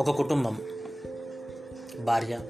ఒక కుటుంబం. భార్య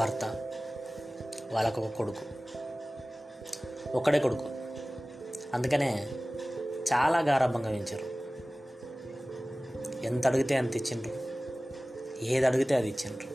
భర్త వాళ్ళకు ఒక కొడుకు. ఒక్కడే కొడుకు. అందుకనే చాలా గారాభంగా పెంచారు. ఎంత అడిగితే అంత ఇచ్చిండ్రు. ఏది అడిగితే అది ఇచ్చిండ్రు.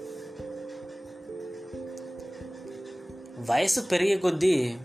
వయసు పెరిగే కొద్దీ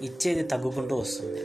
ఇచ్చేది తగ్గుకుంటూ వస్తుంది.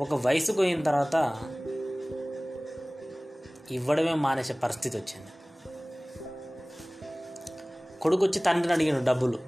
ఒక వయసు పోయిన తర్వాత ఇవ్వడమే మానేసే పరిస్థితి వచ్చింది. కొడుకు వచ్చి తండ్రిని అడిగాను డబ్బులు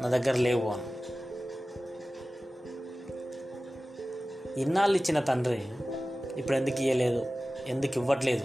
నా దగ్గర లేవు అని. ఇన్నాళ్ళు ఇచ్చిన తండ్రి ఇప్పుడు ఎందుకు ఇవ్వలేదు ఎందుకు ఇవ్వట్లేదు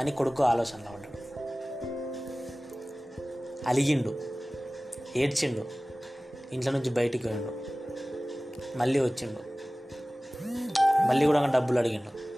అని కొడుకు ఆలోచనలో పడ్డాడు అలిగిండు ఏడ్చిండు ఇంట్లో నుంచి బయటికి పోయిండు మళ్ళీ వచ్చిండు. మళ్ళీ కూడా డబ్బులు అడిగిండు.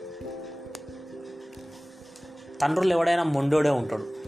తండ్రులు ఎవడైనా మొండోడే ఉంటాడు.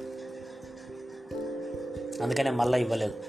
అందుకనే మళ్ళీ ఇవ్వలేదు.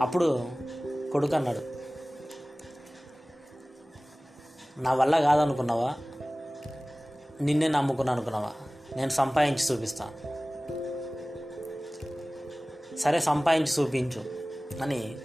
అప్పుడు కొడుకు అన్నాడు నా వల్ల కాదనుకున్నావా? నిన్నే నమ్ముకున్నా అనుకున్నావా? నేను సంపాదించి చూపిస్తాను సరే సంపాదించి చూపించు అని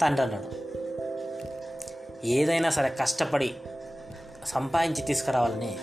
తండ్రి అన్నాడు. ఏదైనా సరే కష్టపడి సంపాదించి తీసుకురావాలని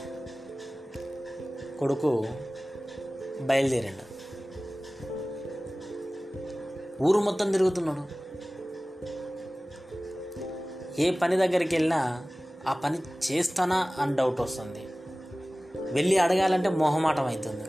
కొడుకు బయలుదేరాడు. ఊరు మొత్తం తిరుగుతున్నాడు. ఏ పని దగ్గరికి వెళ్ళినా ఆ పని చేస్తానా అని డౌట్ వస్తుంది. వెళ్ళి అడగాలంటే మొహమాటం అవుతుంది.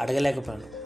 అడగలేకపోయాను.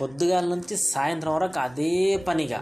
పొద్దుగాల నుంచి సాయంత్రం వరకు అదే పనిగా.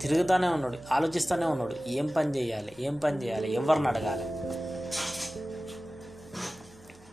తిరుగుతూనే ఉన్నాడు ఆలోచిస్తూనే ఉన్నాడు. ఏం పని చేయాలి ఏం పని చేయాలి ఎవరిని అడగాలి?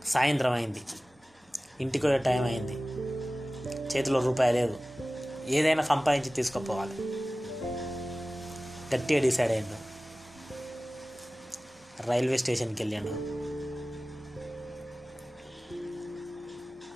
సాయంత్రం అయింది. ఇంటికి వచ్చే టైం అయింది. చేతిలో రూపాయి లేదు. ఏదైనా సంపాదించి తీసుకుపోవాలి. గట్టిగా డిసైడ్ అయ్యాడు. రైల్వే స్టేషన్కి వెళ్ళాడు.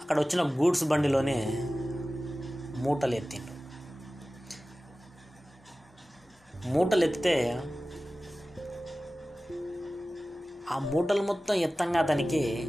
అక్కడ వచ్చిన గూడ్స్ బండిలోనే మూటలు ఎత్తిండు మూటలు ఎత్తితే ఆ మూటలు మొత్తం ఎత్తంగా అతనికి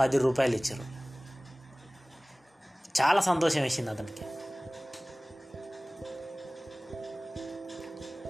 పది రూపాయలు ఇచ్చారు చాలా సంతోషం వేసింది అతనికి.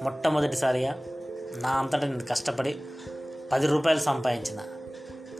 మొట్టమొదటిసారిగా నా అంతటా నేను కష్టపడి పది రూపాయలు సంపాదించిన.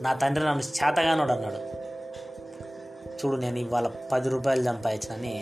నా తండ్రి నన్ను చేతగానోడు అన్నాడు చూడు నేను ఇవాళ పది రూపాయలు సంపాదించినని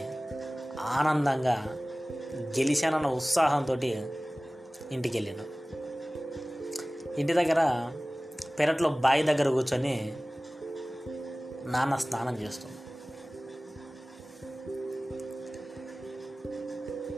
ఆనందంగా గెలిచానన్న ఉత్సాహంతో ఇంటికి వెళ్ళాను ఇంటి దగ్గర పెరట్లో బావి దగ్గర కూర్చొని నాన్న స్నానం చేస్తుంది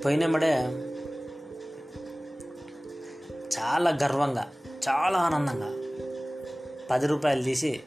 పోయినమ్మడే చాలా గర్వంగా చాలా ఆనందంగా పది రూపాయలు తీసి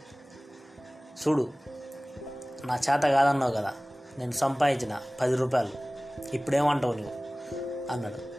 చూడు నా చేత కాదన్నావు కదా. నేను సంపాదించిన పది రూపాయలు. ఇప్పుడేమంటావు నువ్వు? అన్నాడు.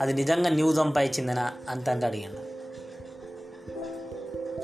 అది నిజంగా నువ్వు సంపాదించిందేనా అంత అంటే అడిగాడు.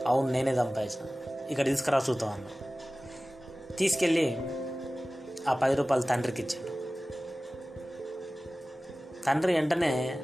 అవును నేనే సంపాదించిన. ఇక్కడ తీసుకురా చూద్దాం అన్న తీసుకెళ్ళి ఆ పది రూపాయలు తండ్రికి ఇచ్చాడు. తండ్రి వెంటనే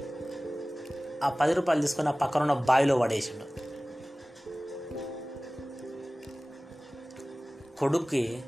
ఆ పది రూపాయలు తీసుకొని ఆ పక్కన ఉన్న బావిలో పడేసిండు. కొడుక్కి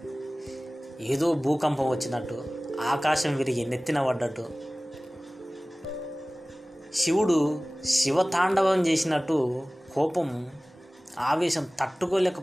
ఏదో భూకంపం వచ్చినట్టు ఆకాశం విరిగి నెత్తిన పడ్డట్టు. శివుడు శివతాండవం చేసినట్టు కోపం ఆవేశం తట్టుకోలేక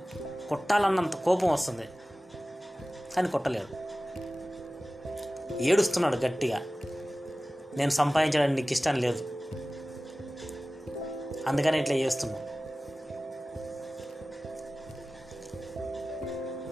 కొట్టాలన్నంత కోపం వస్తుంది. కానీ కొట్టలేడు. ఏడుస్తున్నాడు గట్టిగా. నేను సంపాదించడానికి నీకు ఇష్టం లేదు. అందుకని ఇట్లా చేస్తున్నాను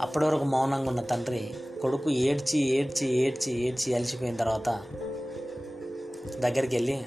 అప్పటి వరకు మౌనంగా ఉన్న తండ్రి కొడుకు ఏడ్చి ఏడ్చి ఏడ్చి ఏడ్చి అలిసిపోయిన తర్వాత దగ్గరికి వెళ్ళి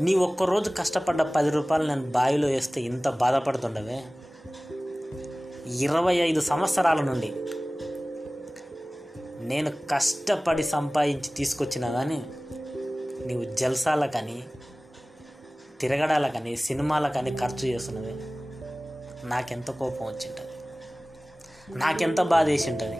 నీ ఒక్కరోజు కష్టపడ్డ పది రూపాయలు నేను బావిలో వేస్తే ఇంత బాధపడుతుండవే? ఇరవై ఐదు సంవత్సరాల నుండి నేను కష్టపడి సంపాదించి తీసుకొచ్చినా కానీ నీవు జల్సాలకని తిరగడాలకని సినిమాలకని ఖర్చు చేస్తున్నవే. నాకెంత కోపం వచ్చింటుంది? నాకెంత బాధ వేసి ఉంటుంది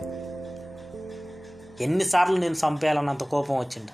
ఎన్నిసార్లు నేను చంపేయాలన్నంత కోపం వచ్చింటుంది?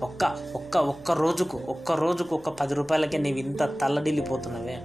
ఒక్క ఒక్క ఒక్క రోజుకు ఒక్క రోజుకు ఒక్క పది రూపాయలకే నీవు ఇంత తల్లడిల్లిపోతున్నావే?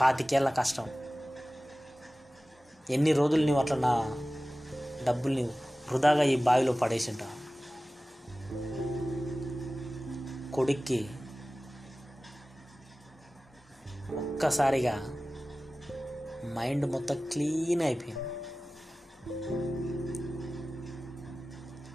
పాతికేళ్ళ కష్టం. ఎన్ని రోజులు నీవు అట్లా నా డబ్బులు వృధాగా ఈ బావిలో పడేసింటా? కొడుక్కి ఒక్కసారిగా మైండ్ మొత్తం క్లీన్ అయిపోయింది.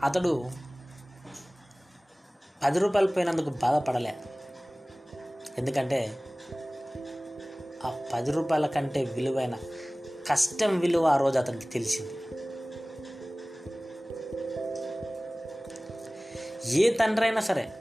అతడు పది రూపాయలు పోయినందుకు బాధపడలే. ఎందుకంటే ఆ పది రూపాయల కంటే విలువైన కష్టం విలువ ఆ రోజు అతనికి తెలిసింది. ఏ తండ్రి అయినా సరే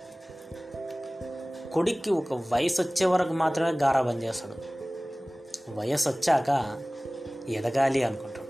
కొడుక్కి ఒక వయసు వచ్చే వరకు మాత్రమే గారాబం చేస్తాడు. వయసు వచ్చాక ఎదగాలి అనుకుంటాడు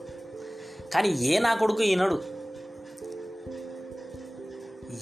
కానీ ఏ నా కొడుకు ఈనడు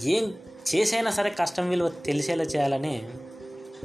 ఏం చేసైనా సరే కష్టం విలువ తెలిసేలా చేయాలని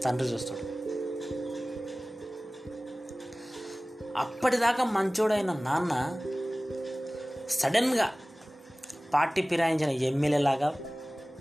తండ్రి చూస్తాడు. అప్పటిదాకా మంచోడైన నాన్న సడన్గా పార్టీ ఫిరాయించిన ఎమ్మెల్యేలాగా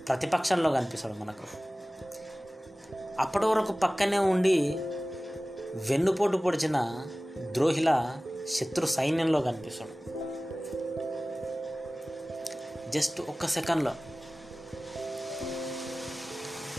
ప్రతిపక్షంలో కనిపిస్తాడు మనకు. అప్పటి వరకు పక్కనే ఉండి వెన్నుపోటు పొడిచిన ద్రోహిల శత్రు సైన్యంలో కనిపిస్తాడు. జస్ట్ ఒక్క సెకండ్లో.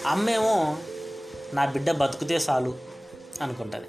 అమ్మేమో నా బిడ్డ బతుకుతే చాలు అనుకుంటుంది.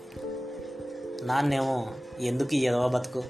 నాన్నేమో ఎందుకు ఎదవ బతుకు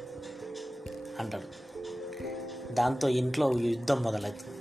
అంటాడు. దాంతో ఇంట్లో యుద్ధం మొదలవుతుంది.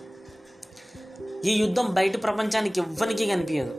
ఈ యుద్ధం బయట ప్రపంచానికి ఎవ్వరికి కనిపించదు.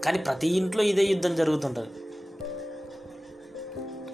కానీ ప్రతి ఇంట్లో ఇదే యుద్ధం జరుగుతుంటుంది.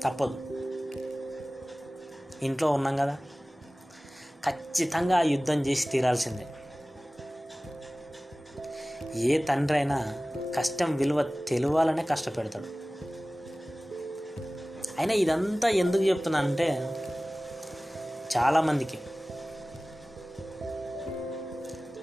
తప్పదు. ఇంట్లో ఉన్నాం కదా. ఖచ్చితంగా ఆ యుద్ధం చేసి తీరాల్సిందే. ఏ తండ్రి అయినా కష్టం విలువ తెలియాలనే కష్టపెడతాడు. అయినా ఇదంతా ఎందుకు చెప్తున్నానంటే చాలామందికి.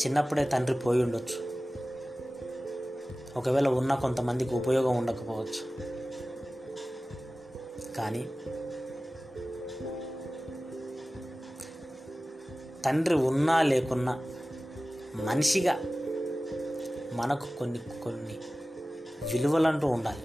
చిన్నప్పుడే తండ్రి పోయి ఉండొచ్చు. ఒకవేళ ఉన్న కొంతమందికి ఉపయోగం ఉండకపోవచ్చు. కానీ తండ్రి ఉన్నా లేకున్నా మనిషిగా మనకు కొన్ని కొన్ని విలువలంటూ ఉండాలి.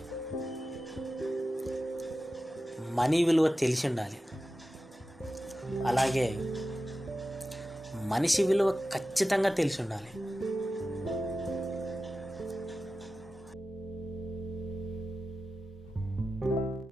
మనీ విలువ తెలిసి ఉండాలి. అలాగే మనిషి విలువ ఖచ్చితంగా తెలిసి ఉండాలి.